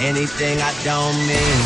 anything I don't mean.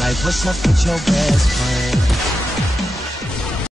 Like, what's up with your best friend?